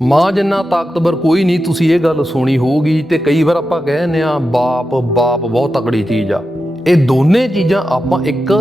ਮਾਂ ਜਿੰਨਾ ਤਾਕਤਵਰ ਕੋਈ ਨਹੀਂ, ਤੁਸੀਂ ਇਹ ਗੱਲ ਸੁਣੀ ਹੋਊਗੀ ਤੇ ਕਈ ਵਾਰ ਆਪਾਂ ਕਹਿੰਦੇ ਆ ਬਾਪ ਬਾਪ, ਬਹੁਤ ਤਕੜੀ ਚੀਜ਼ ਆ। ਇਹ ਦੋਨੇ ਚੀਜ਼ਾਂ ਆਪਾਂ ਇੱਕ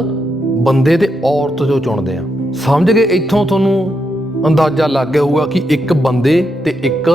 ਬੰਦੇ ਤੇ ਔਰਤ ਚੋਂ ਚੁਣਦੇ ਆ ਸਮਝ ਗਏ? ਇੱਥੋਂ ਤੁਹਾਨੂੰ ਅੰਦਾਜ਼ਾ ਲੱਗ ਗਿਆ ਹੋਊਗਾ ਕਿ ਇੱਕ ਬੰਦੇ ਤੇ ਇੱਕ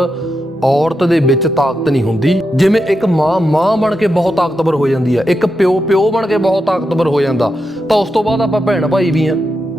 ਔਰਤ ਦੇ ਵਿੱਚ ਤਾਕਤ ਨਹੀਂ ਹੁੰਦੀ। ਜਿਵੇਂ ਇੱਕ ਮਾਂ ਮਾਂ ਬਣ ਕੇ ਬਹੁਤ ਤਾਕਤਵਰ ਹੋ ਜਾਂਦੀ ਆ, ਇੱਕ ਪਿਓ ਪਿਓ ਬਣ ਕੇ ਬਹੁਤ ਤਾਕਤਵਰ ਹੋ ਜਾਂਦਾ। ਤਾਂ ਉਸ ਤੋਂ ਬਾਅਦ ਆਪਾਂ ਭੈਣ ਭਾਈ ਵੀ ਆ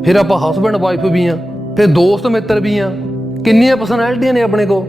ਫਿਰ ਆਪਾਂ ਹਸਬੰਡ ਵਾਈਫ ਵੀ ਆ ਫਿਰ ਦੋਸਤ ਮਿੱਤਰ ਵੀ ਆ ਕਿੰਨੀਆਂ ਪਰਸਨੈਲਿਟੀਆਂ ਨੇ ਆਪਣੇ ਕੋ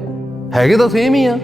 ਹੈਗੇ ਤਾਂ ਸੇਮ ਹੀ ਆ।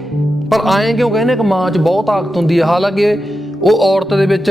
ਪਰ ਐਂ ਕਿਉਂ ਕਹਿੰਦੇ ਕਿ ਮਾਂ 'ਚ ਬਹੁਤ ਤਾਕਤ ਹੁੰਦੀ ਆ? ਹਾਲਾਂਕਿ ਉਹ ਔਰਤ ਦੇ ਵਿੱਚ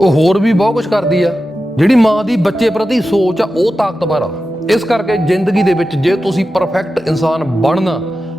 ਉਹ ਹੋਰ ਵੀ ਬਹੁਤ ਕੁਝ ਕਰਦੀ ਆ। ਜਿਹੜੀ ਮਾਂ ਦੀ ਬੱਚੇ ਪ੍ਰਤੀ ਸੋਚ ਆ, ਉਹ ਤਾਕਤਵਰ ਆ। ਇਸ ਕਰਕੇ ਜ਼ਿੰਦਗੀ ਦੇ ਵਿੱਚ ਜੇ ਤੁਸੀਂ ਪਰਫੈਕਟ ਇਨਸਾਨ ਬਣਨਾ,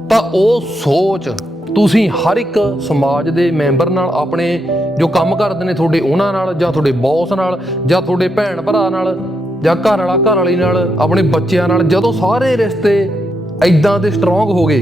ਤਾਂ ਉਹ ਸੋਚ ਤੁਸੀਂ ਹਰ ਇੱਕ ਸਮਾਜ ਦੇ ਮੈਂਬਰ ਨਾਲ, ਆਪਣੇ ਜੋ ਕੰਮ ਕਰਦੇ ਨੇ ਤੁਹਾਡੇ ਉਹਨਾਂ ਨਾਲ, ਜਾਂ ਤੁਹਾਡੇ ਬੌਸ ਨਾਲ, ਜਾਂ ਤੁਹਾਡੇ ਭੈਣ ਭਰਾ ਨਾਲ, ਜਾਂ ਘਰ ਵਾਲਾ ਘਰ ਵਾਲੀ ਨਾਲ, ਆਪਣੇ ਬੱਚਿਆਂ ਨਾਲ, ਜਦੋਂ ਸਾਰੇ ਰਿਸ਼ਤੇ ਐਦਾਂ ਦੇ ਸਟਰੋਂਗ ਹੋ ਗਏ।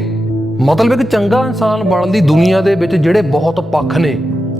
ਮਤਲਬ ਇੱਕ ਚੰਗਾ ਇਨਸਾਨ ਬਣਨ ਦੀ ਦੁਨੀਆ ਦੇ ਵਿੱਚ ਜਿਹੜੇ ਬਹੁਤ ਪੱਖ ਨੇ,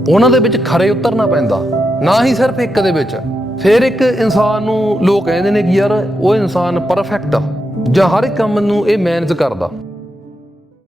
ਉਹਨਾਂ ਦੇ ਵਿੱਚ ਖਰੇ ਉਤਰਨਾ ਪੈਂਦਾ। ਨਾ ਹੀ ਸਿਰਫ ਇੱਕ ਦੇ ਵਿੱਚ। ਫਿਰ ਇੱਕ ਇਨਸਾਨ ਨੂੰ ਲੋਕ ਕਹਿੰਦੇ ਨੇ ਕਿ ਯਾਰ, ਉਹ ਇਨਸਾਨ ਪਰਫੈਕਟ ਆ, ਜਾਂ ਹਰ ਇੱਕ ਕੰਮ ਨੂੰ ਇਹ ਮੈਨੇਜ ਕਰਦਾ।